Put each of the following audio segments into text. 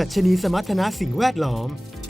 ดัชนีสมรรถนะสิ่งแวดล้อม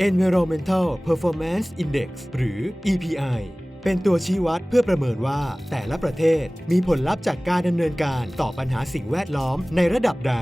Environmental Performance Index หรือ EPI เป็นตัวชี้วัดเพื่อประเมินว่าแต่ละประเทศมีผลลัพธ์จากการดำเนินการต่อปัญหาสิ่งแวดล้อมในระดับใด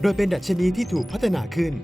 โดยเป็นดัชนีที่ถูกพัฒนาขึ้น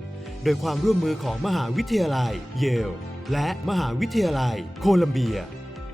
โดยความร่วมมือของมหาวิทยาลัยเยล และมหาวิทยาลัยโคลัมเบีย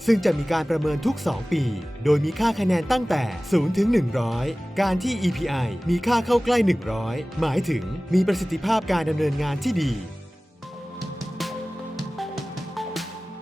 ซึ่งจะมีการประเมินทุก 2 ปี โดยมีค่าคะแนนตั้งแต่ 0 ถึง 100 การที่ EPI มีค่าเข้าใกล้ 100 หมายถึงมีประสิทธิภาพการดำเนินงานที่ดี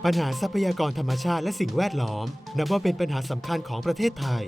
ปัญหาทรัพยากรธรรมชาติและสิ่งแวดล้อม นับว่าเป็นปัญหาสำคัญของประเทศไทย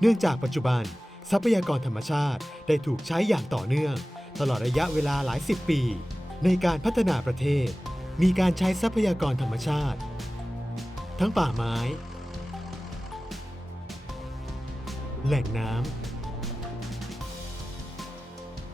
เนื่องจากปัจจุบัน ทรัพยากรธรรมชาติได้ถูกใช้อย่างต่อเนื่อง ตลอดระยะเวลาหลายสิบปี ในการพัฒนาประเทศ มีการใช้ทรัพยากรธรรมชาติ ทั้งป่าไม้ แหล่งน้ำ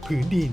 ผืนดิน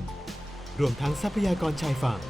รวมทั้งทรัพยากรชายฝั่ง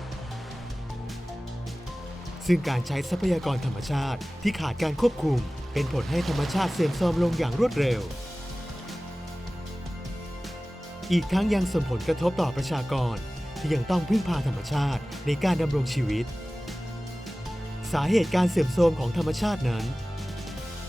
ซึ่งการใช้ทรัพยากรธรรมชาติที่ขาดการควบคุม เป็นผลให้ธรรมชาติเสื่อมทรมลงอย่างรวดเร็ว อีกทั้งยังส่งผลกระทบต่อประชากรที่ยังต้องพึ่งพาธรรมชาติในการดำรงชีวิต สาเหตุการเสื่อมโทรมของธรรมชาตินั้น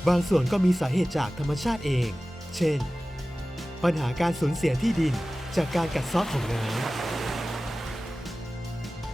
บางส่วนก็มีสาเหตุจากธรรมชาติเอง เช่น ปัญหาการสูญเสียที่ดินจากการกัดเซาะของน้ำ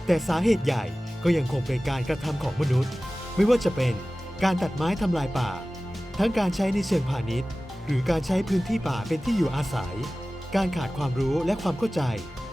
แต่สาเหตุใหญ่ก็ยังคงเป็นการกระทำของมนุษย์ ไม่ว่าจะเป็นการตัดไม้ทำลายป่า ทั้งการใช้ในเชิงพาณิชย์ หรือการใช้พื้นที่ป่าเป็นที่อยู่อาศัย การขาดความรู้และความเข้าใจ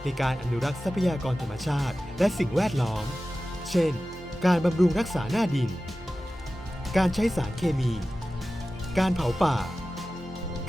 ในการอนุรักษ์ทรัพยากรธรรมชาติ และสิ่งแวดล้อม เช่น การบำรุงรักษาหน้าดิน การใช้สารเคมี การเผาป่า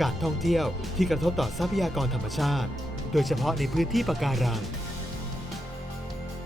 การท่องเที่ยวที่กระทบต่อทรัพยากรธรรมชาติ โดยเฉพาะในพื้นที่ปะการัง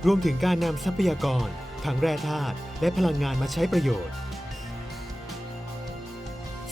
รวมถึงการนำทรัพยากรทั้งแร่ธาตุและพลังงานมาใช้ประโยชน์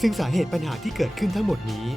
ซึ่งสาเหตุปัญหาที่เกิดขึ้นทั้งหมดนี้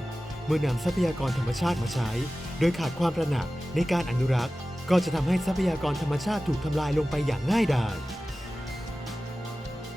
เมื่อนำทรัพยากรธรรมชาติมาใช้ โดยขาดความระหนักในการอนุรักษ์ ก็จะทำให้ทรัพยากรธรรมชาติถูกทำลายลงไปอย่างง่ายดาย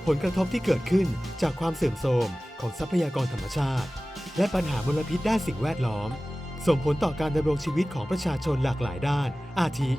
ผลกระทบที่เกิดขึ้นจากความเสื่อมโทรมของทรัพยากรธรรมชาติ และปัญหามลพิษด้านสิ่งแวดล้อม ส่งผลต่อการดำรงชีวิตของประชาชนหลากหลายด้าน อาทิ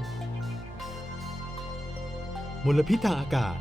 มลพิษทางอากาศ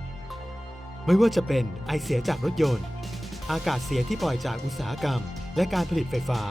ไม่ว่าจะเป็นไอเสียจากรถยนต์ อากาศเสียที่ปล่อยจากอุตสาหกรรม และการผลิตไฟฟ้า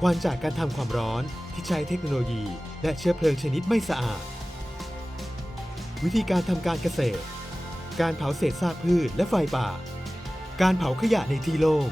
ควันจากการทำความร้อนที่ใช้เทคโนโลยี และเชื้อเพลิงชนิดไม่สะอาดวิธีการทำการเกษตร การเผาเศษซากพืชและไฟป่า การเผาขยะในที่โล่ง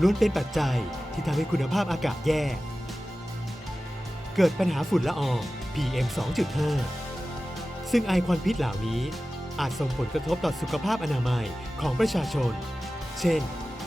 ล้วนเป็นปัจจัยที่ทำให้คุณภาพอากาศแย่ เกิดปัญหาฝุ่นละออง PM 2.5 ซึ่งไอควันพิษเหล่านี้อาจส่งผลกระทบต่อสุขภาพอนามัยของประชาชน เช่น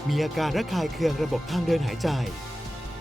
มีอาการระคายเคืองระบบทางเดินหายใจ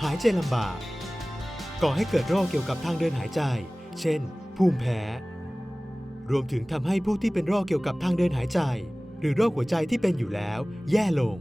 หายใจลำบาก ก่อให้เกิดโรคเกี่ยวกับทางเดินหายใจ เช่น ภูมิแพ้ รวมถึงทำให้ผู้ที่เป็นโรคเกี่ยวกับทางเดินหายใจ หรือโรคหัวใจที่เป็นอยู่แล้ว แย่ลง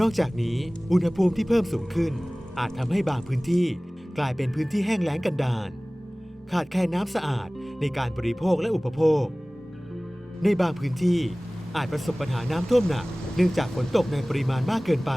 นอกจากนี้อุณหภูมิที่เพิ่มสูงขึ้น อาจทำให้บางพื้นที่ กลายเป็นพื้นที่แห้งแล้งกันดารขาดแคลนน้ำสะอาดในการบริโภคและอุปโภค ในบางพื้นที่อาจประสบปัญหาน้ำท่วมหนัก เนื่องจากฝนตกในปริมาณมากเกินไป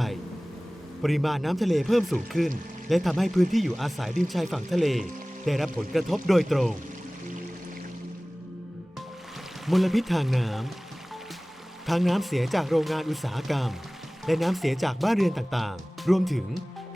ปริมาณน้ำทะเลเพิ่มสูงขึ้น และทำให้พื้นที่อยู่อาศัยริมชายฝั่งทะเล ได้รับผลกระทบโดยตรง มลพิษทางน้ำทางน้ำเสียจากโรงงานอุตสาหกรรม และน้ำเสียจากบ้านเรือนต่างๆ รวมถึง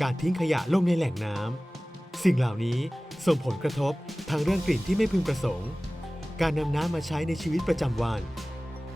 การทิ้งขยะลงในแหล่งน้ำสิ่งเหล่านี้ส่งผลกระทบทางเรื่องกลิ่นที่ไม่พึงประสงค์ การนำน้ำมาใช้ในชีวิตประจำวัน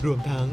รวมทั้ง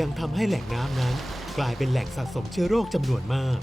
ยังทำให้แหล่งน้ำนั้น กลายเป็นแหล่งสะสมเชื้อโรคจำนวนมาก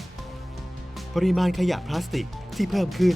ปริมาณขยะพลาสติกที่เพิ่มขึ้น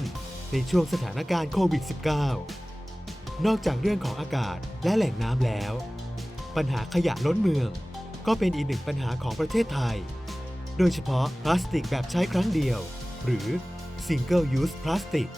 ในช่วงสถานการณ์โควิด -19 นอกจากเรื่องของอากาศและแหล่งน้ำแล้ว ปัญหาขยะล้นเมือง ก็เป็นอีกหนึ่งปัญหาของประเทศไทย โดยเฉพาะพลาสติกแบบใช้ครั้งเดียว หรือ single use plastic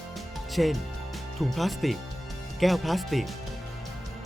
เช่น ถุงพลาสติก แก้วพลาสติก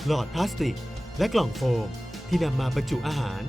หลอดพลาสติก และกล่องโฟม ที่นำมาบรรจุอาหาร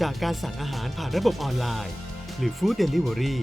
จากการสั่งอาหารผ่านระบบออนไลน์ หรือ Food Delivery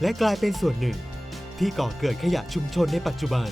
และกลายเป็นส่วนหนึ่ง ที่ก่อเกิดขยะชุมชนในปัจจุบัน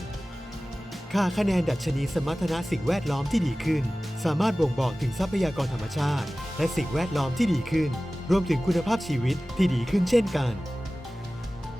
ค่าคะแนนดัชนีสมรรถนะสิ่งแวดล้อมที่ดีขึ้น สามารถบ่งบอกถึงทรัพยากรธรรมชาติ และสิ่งแวดล้อมที่ดีขึ้น รวมถึงคุณภาพชีวิตที่ดีขึ้นเช่นกัน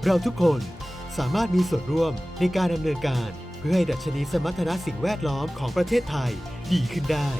เราทุกคนสามารถมีส่วนร่วมในการดำเนินการ เพื่อให้ดัชนีสมรรถนะสิ่งแวดล้อมของประเทศไทยดีขึ้นได้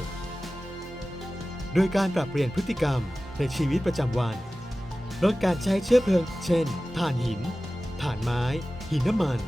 โดยการปรับเปลี่ยนพฤติกรรมในชีวิตประจำวัน ลดการใช้เชื้อเพลิง เช่นถ่านหินถ่านไม้ หินน้ำมัน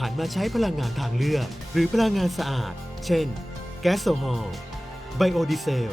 หันมาใช้พลังงานทางเลือก หรือพลังงานสะอาด เช่น แก๊สโซฮอล์ไบโอดีเซล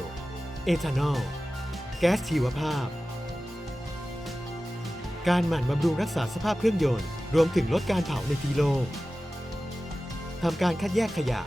เอทานอล แก๊สชีวภาพ การหมั่นบำรุงรักษาสภาพเครื่องยนต์ รวมถึงลดการเผาในที่โล่งทำการคัดแยกขยะ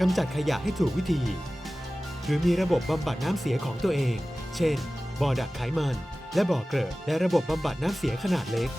กำจัดขยะให้ถูกวิธี หรือมีระบบบำบัดน้ำเสียของตัวเอง เช่น บ่อดักไขมัน และบ่อเกลอะและระบบบำบัดน้ำเสียขนาดเล็ก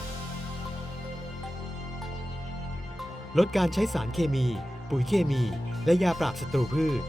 ลดการใช้สารเคมี ปุ๋ยเคมี และยาปราบศัตรูพืช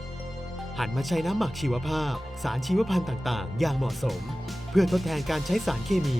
หันมาใช้น้ำหมักชีวภาพ สารชีวพันธุ์ต่างๆ อย่างเหมาะสม เพื่อทดแทนการใช้สารเคมี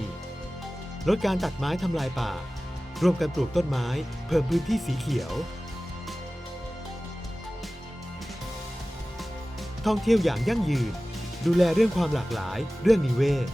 ลดการตัดไม้ทำลายป่า ร่วมกันปลูกต้นไม้ เพิ่มพื้นที่สีเขียว ท่องเที่ยวอย่างยั่งยืน ดูแลเรื่องความหลากหลาย เรื่องนิเวศ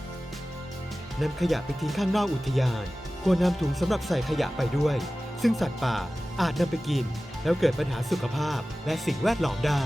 นำขยะไปทิ้งข้างนอกอุทยาน ควรนำถุงสำหรับใส่ขยะไปด้วย ซึ่งสัตว์ป่าอาจนำไปกิน แล้วเกิดปัญหาสุขภาพและสิ่งแวดล้อมได้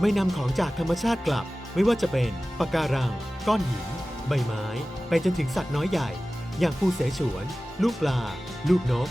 ไม่นำของจากธรรมชาติกลับ ไม่ว่าจะเป็นปะการัง ก้อนหิน ใบไม้ ไปจนถึงสัตว์น้อยใหญ่ อย่างปูเสฉวน ลูกปลา ลูกนก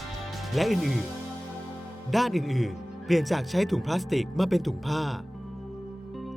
และอื่นๆ ด้านอื่นๆ เปลี่ยนจากใช้ถุงพลาสติกมาเป็นถุงผ้า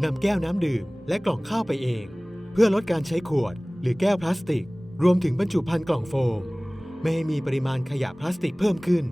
นำแก้วน้ำดื่มและกล่องข้าวไปเอง เพื่อลดการใช้ขวด หรือแก้วพลาสติก รวมถึงบรรจุภัณฑ์กล่องโฟม ไม่ให้มีปริมาณขยะพลาสติกเพิ่มขึ้น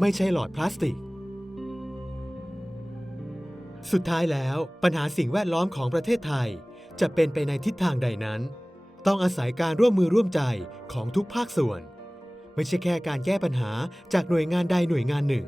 ไม่ใช้หลอดพลาสติก สุดท้ายแล้วปัญหาสิ่งแวดล้อมของประเทศไทย จะเป็นไปในทิศทางใดนั้น ต้องอาศัยการร่วมมือร่วมใจของทุกภาคส่วน ไม่ใช่แค่การแก้ปัญหาจากหน่วยงานใดหน่วยงานหนึ่ง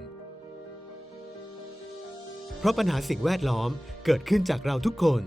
เพราะปัญหาสิ่งแวดล้อมเกิดขึ้นจากเราทุกคน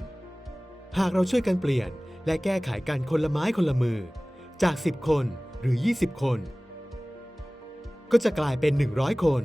หากเราช่วยกันเปลี่ยนและแก้ไขกันคนละไม้คนละมือ จาก 10 คน หรือ 20 คน ก็จะกลายเป็น 100 คน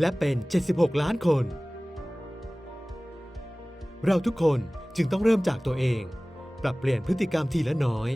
และเป็น 76 ล้านคน เราทุกคนจึงต้องเริ่มจากตัวเอง ปรับเปลี่ยนพฤติกรรมทีละน้อย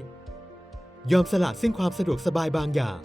ยอมสละซึ่งความสะดวกสบายบางอย่าง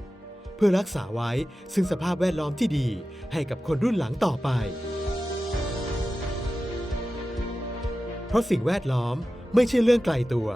เพื่อรักษาไว้ซึ่งสภาพแวดล้อมที่ดีให้กับคนรุ่นหลังต่อไป เพราะสิ่งแวดล้อมไม่ใช่เรื่องไกลตัว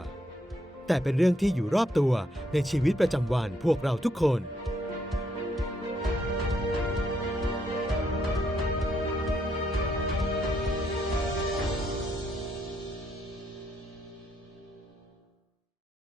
แต่เป็นเรื่องที่อยู่รอบตัวในชีวิตประจำวันพวกเราทุกคน